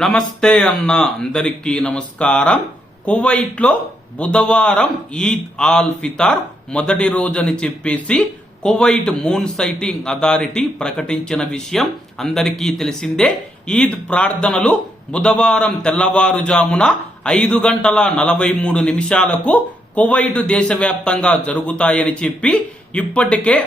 నమస్తే అన్న అందరికీ నమస్కారం. కువైట్లో బుధవారం ఈద్ ఆల్ ఫితార్ మొదటి రోజని చెప్పేసి కువైట్ మూన్ సైటింగ్ అథారిటీ ప్రకటించిన విషయం అందరికీ తెలిసిందే. ఈద్ ప్రార్థనలు బుధవారం తెల్లవారుజామున ఐదు గంటల నలభై మూడు నిమిషాలకు కువైట్ దేశవ్యాప్తంగా జరుగుతాయని చెప్పి ఇప్పటికే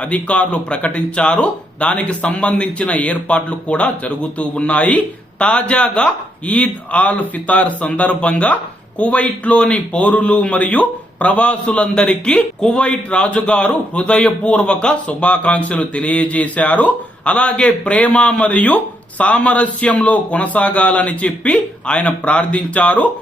అధికారులు ప్రకటించారు. దానికి సంబంధించిన ఏర్పాట్లు కూడా జరుగుతూ ఉన్నాయి. తాజాగా ఈద్ ఆల్ ఫితార్ సందర్భంగా కువైట్లోని పౌరులు మరియు ప్రవాసులందరికీ కువైట్ రాజుగారు హృదయపూర్వక శుభాకాంక్షలు తెలియజేశారు. అలాగే ప్రేమ మరియు సామరస్యంలో కొనసాగాలని చెప్పి ఆయన ప్రార్థించారు.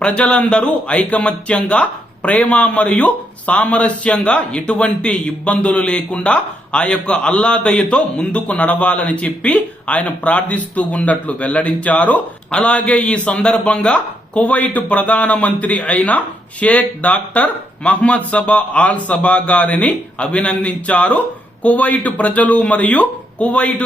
ప్రజలందరూ ఐకమత్యంగా ప్రేమ మరియు సామరస్యంగా ఎటువంటి ఇబ్బందులు లేకుండా ఆ యొక్క అల్లాదయ్యతో ముందుకు నడవాలని చెప్పి ఆయన ప్రార్థిస్తూ ఉన్నట్లు వెల్లడించారు. అలాగే ఈ సందర్భంగా కువైట్ ప్రధానమంత్రి అయిన Sheikh doctor Mohammed Sabah Al Sabah గారిని అభినందించారు. కువైట్ ప్రజలు మరియు కువైట్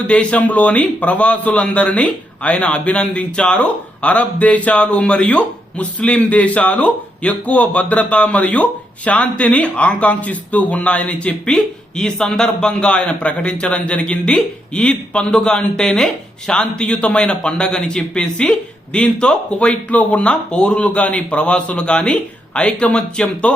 దేశంలోని ప్రవాసులందరినీ ఆయన అభినందించారు. అరబ్ దేశాలు మరియు ముస్లిం దేశాలు ఎక్కువ భద్రత మరియు శాంతిని ఆకాంక్షిస్తూ ఉన్నాయని చెప్పి ఈ సందర్భంగా ఆయన ప్రకటించడం జరిగింది. ఈద్ పండుగ అంటేనే శాంతియుతమైన పండగని చెప్పేసి దీంతో కువైట్లో ఉన్న పౌరులు గాని ప్రవాసులు గాని ఐకమత్యంతో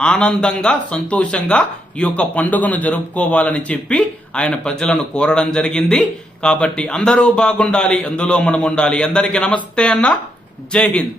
ఆనందంగా సంతోషంగా ఈ యొక్క పండుగను జరుపుకోవాలని చెప్పి ఆయన ప్రజలను కోరడం జరిగింది. కాబట్టి అందరూ బాగుండాలి అందులో మనం ఉండాలి అందరికీ నమస్తే అన్న. జై హింద్.